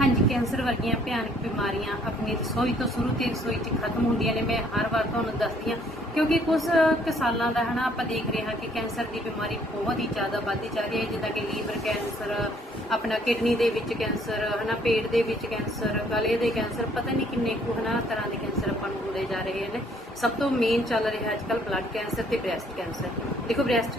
ਹਾਂਜੀ, ਕੈਂਸਰ ਵਰਗੀਆਂ ਭਿਆਨਕ ਬਿਮਾਰੀਆਂ ਆਪਣੀ ਰਸੋਈ ਤੋਂ ਸ਼ੁਰੂ ਤੇ ਰਸੋਈ 'ਚ ਖਤਮ ਹੁੰਦੀਆਂ ਨੇ, ਮੈਂ ਹਰ ਵਾਰ ਤੁਹਾਨੂੰ ਦੱਸਦੀ ਹਾਂ। ਕਿਉਂਕਿ ਕੁਝ ਕੁ ਸਾਲਾਂ ਦਾ ਹਨਾ ਆਪਾਂ ਦੇਖ ਰਹੇ ਹਾਂ ਕਿ ਕੈਂਸਰ ਦੀ ਬਿਮਾਰੀ ਬਹੁਤ ਹੀ ਜ਼ਿਆਦਾ ਵੱਧਦੀ ਜਾ ਰਹੀ ਹੈ, ਜਿੱਦਾਂ ਕਿ ਲੀਵਰ ਕੈਂਸਰ, ਆਪਣਾ ਕਿਡਨੀ ਦੇ ਵਿੱਚ ਕੈਂਸਰ, ਹਨਾ ਪੇਟ ਦੇ ਵਿੱਚ ਕੈਂਸਰ, ਗਲੇ ਦੇ ਕੈਂਸਰ, ਪਤਾ ਨਹੀਂ ਕਿੰਨੇ ਕੁ ਹਨਾ ਤਰ੍ਹਾਂ ਦੇ ਕੈਂਸਰ ਆਪਾਂ ਨੂੰ ਹੁੰਦੇ ਜਾ ਰਹੇ ਨੇ। ਸਭ ਤੋਂ ਮੇਨ ਚੱਲ ਰਿਹਾ ਅੱਜ ਕੱਲ੍ਹ ਬਲੱਡ ਕੈਂਸਰ ਤੇ ਬ੍ਰੈਸਟ ਕੈਂਸਰ। ਦੇਖੋ ਬ੍ਰੈਸਟ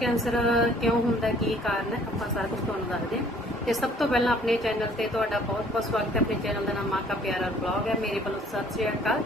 ਕੈਂਸਰ ਕਿਉਂ ਹੁੰਦਾ, ਕੀ ਕਾਰਨ ਹੈ, ਆਪਾਂ ਸਾਰਾ ਕੁਝ ਤੁਹਾਨੂੰ ਦੱਸਦੇ ਹਾਂ। ਤੇ ਸਭ ਤੋਂ ਪਹਿਲਾਂ ਆਪਣੇ ਚੈਨਲ ਤੇ ਤੁਹਾਡਾ ਬਹੁਤ-ਬਹੁਤ ਸਵਾਗਤ ਹੈ। ਆਪਣੇ ਚੈਨਲ ਦਾ ਨਾਮ ਮਾਂ ਪਿਆਰਾ ਬਲੌਗ ਹੈ। ਮੇਰੇ ਵੱਲੋਂ ਸਤਿ ਸ਼੍ਰੀ ਅਕਾਲ।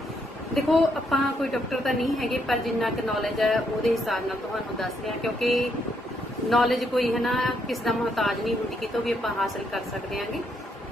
ਦੇਖੋ, ਆਪਾਂ ਕੋਈ ਡਾਕਟਰ ਤਾਂ ਨਹੀਂ ਹੈਗੇ, ਪਰ ਜਿੰਨਾ ਕਿ ਨੌਲੇਜ ਹੈ, ਉਹਦੇ ਹਿਸਾਬ ਨਾਲ ਤੁਹਾਨੂੰ ਦੱਸ ਰਿਹਾ, ਕਿਉਂਕਿ ਨੌਲੇਜ ਕੋਈ ਹੈ ਨਾ, ਕਿਸ ਦਾ ਮੁਹਤਾਜ ਨਹੀਂ ਹੁੰਦੀ, ਕਿਤੋਂ ਵੀ ਆਪਾਂ ਹਾਸਲ ਕਰ ਸਕਦੇ ਹਾਂਗੇ।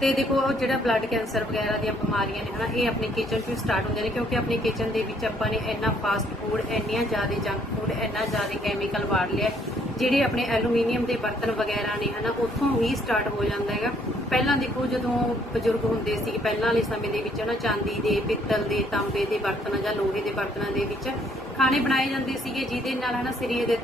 ਤੇ ਦੇਖੋ, ਉਹ ਜਿਹੜਾ ਬਲੱਡ ਕੈਂਸਰ ਵਗੈਰਾ ਦੀਆਂ ਬਿਮਾਰੀਆਂ ਨੇ, ਹਨਾ, ਇਹ ਆਪਣੇ ਕਿਚਨ ਤੋਂ ਸਟਾਰਟ ਹੁੰਦੇ ਨੇ, ਕਿਉਂਕਿ ਆਪਣੇ ਕਿਚਨ ਦੇ ਵਿੱਚ ਆਪਾਂ ਨੇ ਇੰਨਾ ਫਾਸਟ ਫੂਡ ਇੰਨੀਆਂ ਜ਼ਿਆਦਾ ਜੰਕ ਫੂਡ ਇੰਨਾ ਜ਼ਿਆਦਾ ਕੈਮੀਕਲ ਵਾੜ ਲਿਆ। ਜਿਹੜੇ ਆਪਣੇ ਐਲੂਮੀਨੀਅਮ ਦੇ ਬਰਤਨ ਵਗੈਰਾ ਨੇ ਹਨਾ, ਉੱਥੋਂ ਹੀ ਸਟਾਰਟ ਹੋ ਜਾਂਦਾ ਹੈਗਾ। ਪਹਿਲਾਂ ਦੇਖੋ ਜਦੋਂ ਬਜ਼ੁਰਗ ਹੁੰਦੇ ਸੀ, ਪਹਿਲਾਂ ਵਾਲੇ ਸਮੇਂ ਦੇ ਵਿੱਚ ਨਾ ਚਾਂਦੀ ਦੇ, ਪਿੱਤਲ ਦੇ, ਤਾਂਬੇ ਦੇ ਬਰਤਨ ਜਾਂ ਲੋਹੇ ਦੇ ਬਰਤਨਾਂ ਦੇ ਵਿੱਚ ਖਾਣੇ ਬਣਾਏ ਜਾਂਦੇ ਸੀਗੇ, ਜਿਹਦੇ ਨਾਲ ਹਨਾ, ਸਰੀਰ ਦੇ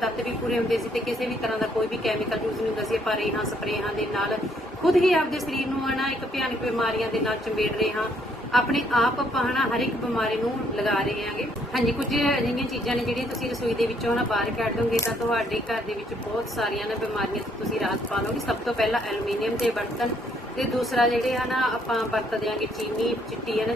ਤੱਤ ਵੀ ਪੂਰੇ ਹੁੰਦੇ ਸੀ ਤੇ ਕਿਸੇ ਵੀ ਤਰ੍ਹਾਂ ਦਾ ਕੋਈ ਵੀ ਕੈਮੀਕਲ ਯੂਜ਼ ਨਹੀਂ ਹੁੰਦਾ ਸੀ। ਆਪਾਂ ਰੇਹਾਂ, ਸਪਰੇਹਾਂ ਦੇ ਨਾਲ ਖੁਦ ਹੀ ਆਪਦੇ ਸਰੀਰ ਨੂੰ ਹਨਾ, ਇੱਕ ਭਿਆਨਕ ਬਿਮਾਰੀਆਂ ਦੇ ਨਾਲ ਚੰਬੇੜ ਰਹੇ ਹਾਂ। ਆਪਣੇ ਆਪ ਆਪਾਂ ਹਨਾ ਹਰ ਇੱਕ ਬਿਮਾਰੀ ਨੂੰ ਲਗਾ ਰਹੇ ਹਾਂਗੇ। ਹਾਂਜੀ, ਕੁਝ ਅਜਿਹੀਆਂ ਚੀਜ਼ਾਂ ਨੇ ਜਿਹੜੀਆਂ ਤੁਸੀਂ ਰਸੋਈ ਦੇ ਵਿੱਚੋਂ ਨਾ ਬਾਹਰ ਕੱਢ ਦੋਗੇ ਤਾਂ ਤੁਹਾਡੇ ਘਰ ਦੇ ਵਿੱਚ ਬਹੁਤ ਸਾਰੀਆਂ ਨਾ ਬਿਮਾਰੀਆਂ ਤੋਂ ਤੁਸੀਂ ਰਾਹਤ ਪਾ ਲਓਗੇ। ਸਭ ਤੋਂ ਪਹਿਲਾਂ ਐਲੂਮੀਨੀਅਮ ਦੇ ਬਰਤਨ ਤੇ ਦੂਸਰਾ ਜਿਹੜੇ ਆ ਨਾ ਆਪਾਂ ਵਰਤਦੇ ਆਂਗੇ ਚੀਨੀ, ਚਿੱਟੀ ਹੈ ਨਾ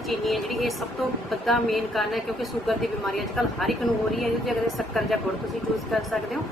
ਚੀਨੀ ਹੈ ਜਿਹੜੀ ਇਹ ਸਭ ਤੋਂ ਵੱਡਾ ਮੇਨ ਕਾਰਨ ਹੈ ਕਿਉਂਕਿ ਸ਼ੂਗਰ ਦੀ ਬਿਮਾਰੀ ਅੱਜ ਕੱਲ ਹਰ ਇੱਕ ਨੂੰ ਹੋ ਰਹੀ ਹੈ। ਜੇ ਅਗਰ ਸ਼ੱਕਰ ਜਾਂ ਗੁੜ ਤੁਸੀਂ ਯੂਜ਼ ਕਰ ਸਕਦੇ ਹੋ।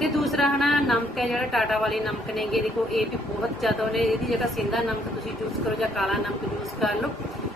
ਤੇ ਦੂਸਰਾ ਹਨਾ ਨਮਕ ਹੈ ਜਿਹੜਾ ਟਾਟਾ ਵਾਲੇ ਨਮਕ ਨੇਗੇ। ਦੇਖੋ, ਇਹ ਵੀ ਬਹੁਤ ਜ਼ਿਆਦਾ ਉਹਨੇ ਇਹਦੀ ਜਗ੍ਹਾ ਸਿੰਦਾ ਨਮਕ ਤੁਸੀਂ ਯੂਜ਼ ਕਰੋ ਜਾਂ ਕਾਲਾ ਨਮਕ ਯੂਜ਼ ਕਰ ਲਓ।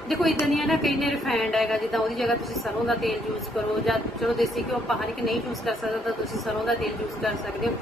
ਦੇਖੋ ਇਦਾਂ ਦੀਆਂ ਨਾ ਕਈ ਨੇ ਰਿਫਾਈਨਡ ਹੈਗਾ, ਜਿੱਦਾਂ ਉਹਦੀ ਜਗ੍ਹਾ ਤੁਸੀਂ ਸਰੋਂ ਦਾ ਤੇਲ ਯੂਜ਼ ਕਰੋ ਜਾਂ ਚਲੋ ਦੇਸੀ ਘਿਓ ਆਪਾਂ ਹਰ ਇੱਕ ਨਹੀਂ ਯੂਜ਼ ਕਰ ਸਕਦਾ, ਤਾਂ ਤੁਸੀਂ ਸਰੋਂ ਦਾ ਤੇਲ ਯੂਜ਼ ਕਰ ਸਕਦੇ ਹੋ।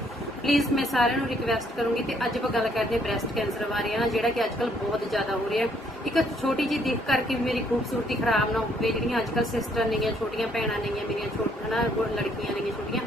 ਪਲੀਜ਼ ਮੈਂ ਸਾਰਿਆਂ ਨੂੰ ਰਿਕਵੈਸਟ ਕਰੂੰਗੀ ਤੇ ਅੱਜ ਆਪਾਂ ਗੱਲ ਕਰਦੇ ਹਾਂ ਬ੍ਰੈਸਟ ਕੈਂਸਰ ਬਾਰੇ ਨਾ ਜਿਹੜਾ ਕਿ ਅੱਜਕੱਲ ਬਹੁਤ ਜ਼ਿਆਦਾ ਹੋ ਰਿਹਾ। ਇੱਕ ਛੋਟੀ ਜਿਹੀ ਦਿੱਖ ਕਰਕੇ ਵੀ ਮੇਰੀ ਖੂਬਸੂਰਤੀ ਖਰਾਬ ਨਾ ਹੋਵੇ, ਜਿਹੜੀਆਂ ਅੱਜਕੱਲ ਸਿਸਟਰ ਨੇਗੀਆਂ, ਛੋਟੀਆਂ ਭੈਣਾਂ ਨੇਗੀਆਂ, ਮੇਰੀਆਂ ਛੋਟੀਆਂ ਨਾ ਲੜਕੀਆਂ ਨੇਗੀਆਂ, ਛੋਟੀਆਂ,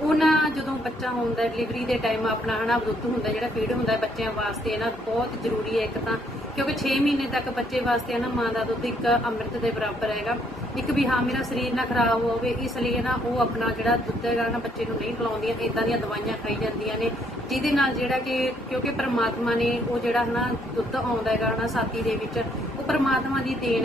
ਉਹਨਾਂ ਜਦੋਂ ਬੱਚਾ ਹੁੰਦਾ ਡਿਲੀਵਰੀ ਦੇ ਟਾਈਮ ਆਪਣਾ ਹਨਾ ਦੁੱਧ ਹੁੰਦਾ, ਜਿਹੜਾ ਫੀਡ ਹੁੰਦਾ ਬੱਚਿਆਂ ਵਾਸਤੇ, ਨਾ, ਬਹੁਤ ਜ਼ਰੂਰੀ ਹੈ ਇੱਕ ਤਾਂ ਕਿਉਂਕਿ 6 ਮਹੀਨੇ ਤੱਕ ਬੱਚੇ ਵਾਸਤੇ ਨਾ ਮਾਂ ਦਾ ਦੁੱਧ ਇੱਕ ਅੰਮ੍ਰਿਤ ਦੇ ਬਰਾਬਰ ਹੈਗਾ। ਇੱਕ ਵੀ ਹਾਂ, ਮੇਰਾ ਸਰੀਰ ਨਾ ਖਰਾਬ ਹੋਵੇ, ਇਸ ਲਈ ਨਾ ਉਹ ਆਪਣਾ ਜਿਹੜਾ ਦੁੱਧ ਹੈਗਾ ਨਾ ਬੱਚੇ ਨੂੰ ਨਹੀਂ ਪਿਲਾਉਂਦੀਆਂ ਇਦਾਂ ਦੀਆਂ ਦਵਾਈਆਂ ਖਾਈ ਜਾਂਦੀਆਂ ਨੇ, ਜਿਹਦੇ ਨਾਲ ਜਿਹੜਾ ਕਿ ਕਿਉਂਕਿ ਪ੍ਰਮਾਤਮਾ ਨੇ ਉਹ ਜਿਹੜਾ ਹਨਾ ਦੁੱਧ ਆਉਂਦਾ ਹੈਗਾ ਨਾ ਸਾਥੀ ਦੇ ਵਿੱਚ, ਉਹ ਪ੍ਰਮਾਤਮਾ ਦੀ ਦੇਣ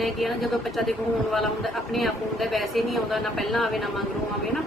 ਹੈਗੀ ਨਾ, ਜਦੋਂ ਬੱਚਾ ਦੇਖੋ ਹੋਣ ਵਾਲਾ ਹੁੰਦਾ, ਆਪਣੇ ਆਪ ਹੁੰਦਾ, ਵੈਸੇ ਨਹੀਂ ਆਉਂਦਾ, ਨਾ ਪਹਿਲਾਂ ਆਵੇ, ਨਾ ਮਗਰੋਂ ਆਵੇ ਨਾ।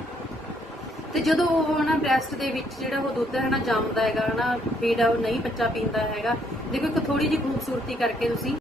ਤੇ ਜਦੋਂ ਉਹ ਨਾ ਬ੍ਰੈਸਟ ਦੇ ਵਿੱਚ ਜਿਹੜਾ ਉਹ ਦੁੱਧ ਹੈ ਨਾ ਜੰਮਦਾ ਹੈਗਾ ਨਾ ਫੀਡ ਉਹ ਨਹੀਂ ਬੱਚਾ ਪੀਂਦਾ ਹੈਗਾ, ਦੇਖੋ ਇੱਕ ਥੋੜੀ ਜਿਹੀ ਖੂਬਸੂਰਤੀ ਕਰਕੇ ਤੁਸੀਂ,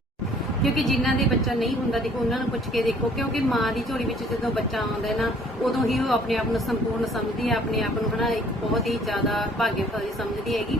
ਕਿਉਂਕਿ ਜਿਨ੍ਹਾਂ ਦੇ ਬੱਚਾ ਨਹੀਂ ਹੁੰਦਾ, ਦੇਖੋ ਉਹਨਾਂ ਨੂੰ ਪੁੱਛ ਕੇ ਦੇਖੋ, ਕਿਉਂਕਿ ਮਾਂ ਦੀ ਝੋਲੀ ਵਿੱਚ ਜਦੋਂ ਬੱਚਾ ਆਉਂਦਾ ਨਾ, ਉਦੋਂ ਹੀ ਉਹ ਆਪਣੇ ਆਪ ਨੂੰ ਸੰਪੂਰਨ ਸਮਝਦੀ ਹੈ, ਆਪਣੇ ਆਪ ਨੂੰ ਹਨਾ ਇੱਕ ਬਹੁਤ ਹੀ ਜ਼ਿਆਦਾ ਭਾਗਿਆਸ਼ਾਲੀ ਸਮਝਦੀ ਹੈਗੀ।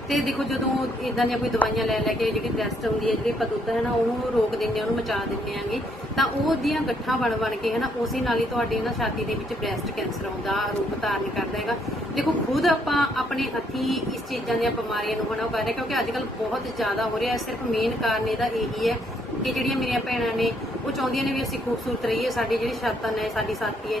ਤੇ ਦੇਖੋ ਜਦੋਂ ਇਦਾਂ ਦੀਆਂ ਕੋਈ ਦਵਾਈਆਂ ਲੈ ਲੈ ਕੇ ਜਿਹੜੀ ਬ੍ਰੈਸਟ ਹੁੰਦੀ ਹੈ, ਜਿਹੜੀ ਆਪਾਂ ਦੁੱਧ ਹੈ ਨਾ, ਉਹਨੂੰ ਰੋਕ ਦਿੰਦੇ ਆ, ਉਹਨੂੰ ਮਚਾ ਦਿੰਦੇ ਆਂਗੇ, ਤਾਂ ਉਹ ਦੀਆਂ ਗੱਠਾਂ ਬਣ ਬਣ ਕੇ ਹੈ ਨਾ, ਉਸੇ ਨਾਲ ਹੀ ਤੁਹਾਡੀ ਨਾ ਛਾਤੀ ਦੇ ਵਿੱਚ ਬ੍ਰੈਸਟ ਕੈਂਸਰ ਆਉਂਦਾ ਰੂਪ ਧਾਰਨ ਕਰਦਾ ਹੈਗਾ। ਦੇਖੋ ਖੁਦ ਆਪਾਂ ਆਪਣੇ ਹੱਥੀ ਇਸ ਚੀਜ਼ਾਂ ਦੀਆਂ ਬਿਮਾਰੀਆਂ ਨੂੰ ਹਨਾ ਕਰ ਰਹੇ ਕਿਉਂਕਿ ਅੱਜ ਕੱਲ ਬਹੁਤ ਜ਼ਿਆਦਾ ਹੋ ਰਿਹਾ ਸਿਰਫ ਮੇਨ ਕਾਰਨ ਇਹਦਾ ਇਹੀ ਹੈ ਕਿ ਜਿਹੜੀਆਂ ਮੇਰੀਆਂ ਭੈਣਾਂ ਨੇ, ਉਹ ਚਾਹੁੰਦੀਆਂ ਨੇ ਵੀ ਅਸੀਂ ਖੂਬਸੂਰਤ ਰਹੀਏ, ਸਾਡੀ ਜਿਹੜੀ ਛਾਤਨ ਨੇ ਸਾਡੀ ਸਾਥੀ ਹੈ,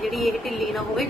ਜਿਹੜੀ ਇਹ ਢਿੱਲੀ ਨਾ ਹੋਵੇ।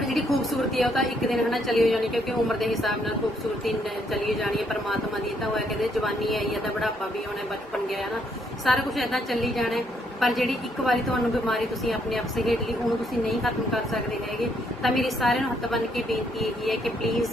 ਪਰ ਜਿਹੜੀ ਖੂਬਸੂਰਤੀ ਹੈ ਉਹ ਤਾਂ ਇੱਕ ਦਿਨ ਹਨਾ ਚਲੀ ਹੋ ਜਾਣੀ, ਕਿਉਂਕਿ ਉਮਰ ਦੇ ਹਿਸਾਬ ਨਾਲ ਖੂਬਸੂਰਤੀ ਨ- ਚਲੀ ਜਾਣੀ ਹੈ ਪਰਮਾਤਮਾ ਦੀ, ਤਾਂ ਹੋਇਆ ਕਹਿੰਦੇ ਜਵਾਨੀ ਆਈ ਹੈ, ਤਾਂ ਬੁਢਾਪਾ ਵੀ ਆਉਣਾ, ਬਚਪਨ ਗਿਆ ਹੈ ਨਾ ਸਾਰਾ ਕੁਝ ਐਦਾਂ ਚੱਲੀ ਜਾਣਾ ਪਰ ਜਿਹੜੀ ਇੱਕ ਵਾਰੀ ਤੁਹਾਨੂੰ ਬਿਮਾਰੀ ਤੁਸੀਂ ਆਪਣੇ ਆਪ ਸਹੇੜ ਲਈ, ਉਹਨੂੰ ਤੁਸੀਂ ਨਹੀਂ ਖਤਮ ਕਰ ਸਕਦੇ ਹੈਗੇ। ਤਾਂ ਮੇਰੀ ਸਾਰਿਆਂ ਨੂੰ ਹੱਥ ਬੰਨ ਕੇ ਬੇਨਤੀ ਇਹੀ ਹੈ ਕਿ ਪਲੀਜ਼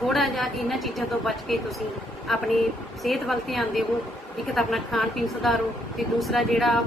ਥੋੜਾ ਜਿਹਾ ਇਹਨਾਂ ਚੀਜ਼ਾਂ ਤੋਂ ਬਚ ਕੇ ਤੁਸੀਂ ਆਪਣੀ ਸਿਹਤ ਵੱਲ ਧਿਆਨ ਦਿਓ ਇੱਕ ਤਾਂ ਆਪਣਾ ਖਾਣ ਪੀਣ ਸੁਧਾਰੋ, ਤੇ ਦੂਸਰਾ ਜਿਹੜਾ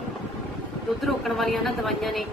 ਦੁੱਧ ਰੋਕਣ ਵਾਲੀਆਂ ਨਾ ਦਵਾਈਆਂ ਨੇ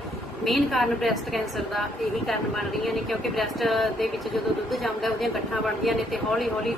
ਮੇਨ ਕਾਰਨ ਬ੍ਰੈਸਟ ਕੈਂਸਰ ਦਾ ਇਹੀ ਕਾਰਨ ਬਣ ਰਹੀਆਂ ਨੇ, ਕਿਉਂਕਿ ਬ੍ਰੈਸਟ ਦੇ ਵਿੱਚ ਜਦੋਂ ਦੁੱਧ ਜੰਮਦਾ, ਉਹਦੀਆਂ ਗੱਠਾਂ ਬਣਦੀਆਂ ਨੇ ਤੇ ਹੌਲੀ ਹੌਲੀ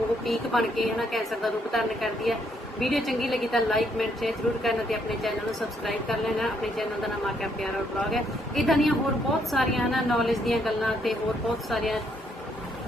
ਉਹ ਪੀਕ ਬਣ ਕੇ ਹਨਾ ਕੈਂਸਰ ਦਾ ਰੂਪ ਧਾਰਨ ਕਰਦੀ ਹੈ। ਵੀਡੀਓ ਚੰਗੀ ਲੱਗੀ ਤਾਂ ਲਾਈਕ ਕਮੈਂਟ ਸ਼ੇਅਰ ਜ਼ਰੂਰ ਕਰਨਾ ਤੇ ਆਪਣੇ ਚੈਨਲ ਨੂੰ ਸਬਸਕ੍ਰਾਈਬ ਕਰ ਲੈਣਾ। ਆਪਣੇ ਚੈਨਲ ਦਾ ਨਾਮ ਆਕਿਆ ਪਿਆਰਾ ਬਲੌਗ ਹੈ। ਇਦਾਂ ਦੀਆਂ ਹੋਰ ਬਹੁਤ ਸਾਰੀਆਂ ਹਨਾ ਨੌਲੇਜ ਦੀਆਂ ਗੱਲਾਂ ਤੇ ਹੋਰ ਬਹੁਤ ਸਾਰੀਆਂ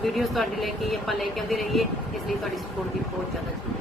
ਵੀਡੀਓਜ਼ ਤੁਹਾਡੇ ਲਈ ਕੀ ਆਪਾਂ ਲੈ ਕੇ ਆਉਂਦੇ ਰਹੀਏ। ਇਸ ਲਈ ਤੁਹਾਡੀ ਸਪੋਰਟ ਦੀ ਬਹੁਤ ਜ਼ਿਆਦਾ ਜ਼ਰੂਰੀ